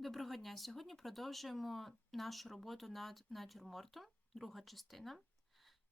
Доброго дня! Сьогодні продовжуємо нашу роботу над натюрмортом, друга частина,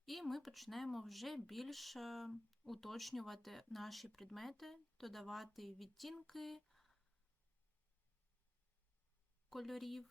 і ми почнемо вже більш е, уточнювати наші предмети, додавати відтінки кольорів,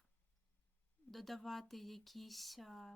додавати якісь е,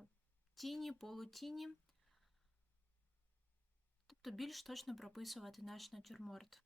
тіні, полутіні, тобто більш точно прописувати наш натюрморт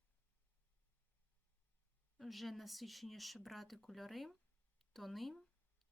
вже насиченіше брати кольори, тони,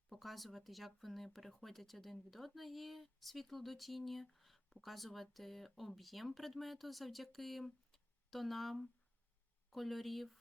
показувати, як вони переходять один від одної світло до тіні, показувати об'єм предмету завдяки тонам кольорів.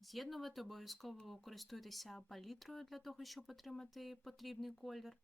З'єднувати обов'язково користуйтеся палітрою для того, щоб отримати потрібний колір.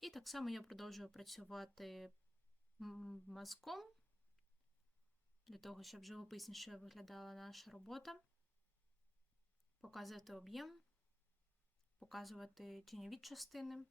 І так само я продовжую працювати мазком для того, щоб живописніше виглядала наша робота, показувати об'єм, показувати тіньові частини.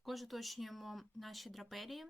Також уточнюємо наші драперії.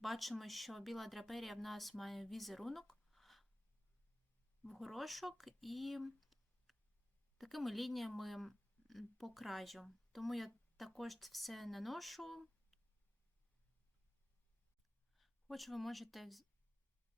Бачимо, що біла драперія в нас має візерунок в горошок і такими лініями по краю. Тому я також це все наношу. Хоч ви можете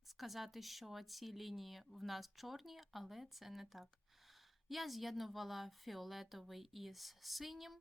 сказати, що ці лінії в нас чорні, але це не так. Я з'єднувала фіолетовий із синім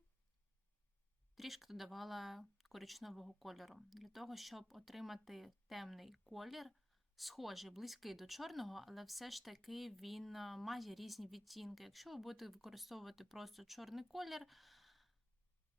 трішки додавала коричневого кольору. Для того, щоб отримати темний колір, схожий, близький до чорного, але все ж таки він е, має різні відтінки. Якщо ви будете використовувати просто чорний колір,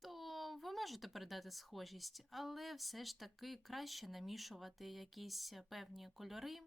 то ви можете передати схожість, але все ж таки краще намішувати якісь певні кольори.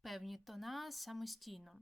Певні тона самостійно.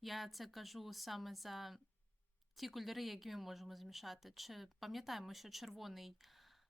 Я це кажу саме за ті кольори, які ми можемо змішати. Чи пам'ятаємо, що червоний,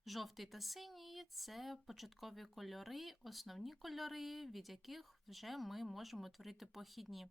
жовтий та синій це початкові кольори, основні кольори, від яких вже ми можемо творити похідні.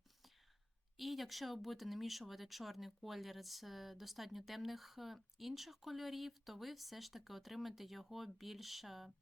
І якщо ви будете намішувати чорний колір з достатньо темних е, інших кольорів, то ви все ж таки отримаєте його більш е,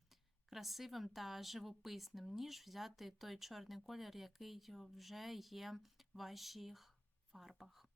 красивим та живописним, ніж взяти той чорний колір, який вже є в ваших фарбах.